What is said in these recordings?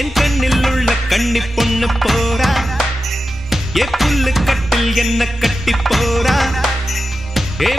என் கண்ணில் உள்ள கண்ணி பொண்ணு போரா ஏ புல்லு கட்டில் என்ன கட்டி போரா ஏ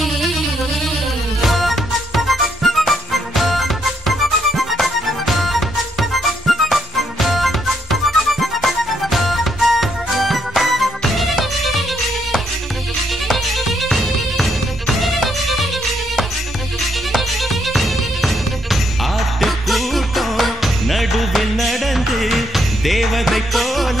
தேவதை போல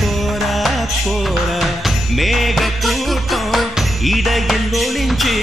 போரா போரா. மேக கூட்டம் இடையில் ஒளிஞ்சு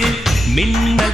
மின்னல்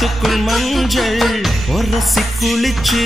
ஆத்துக்குள் மஞ்சள் உரசி குளிச்சு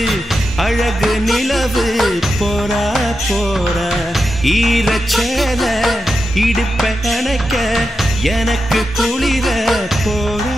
அழகு நிலவு. போரா போரா ஈரச்சேல இடுப்பை அணைக்க எனக்கு குளிர போரா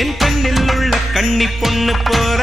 என் கண்ணில் உள்ள கண்ணி பொண்ணு போற.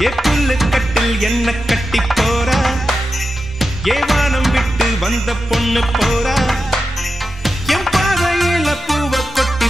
ஏ கட்டில் என்ன கட்டி போற. ஏவானம் விட்டு வந்த பொண்ணு போற. என் பாதையில பூவ கொட்டி